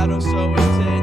shadow so intense.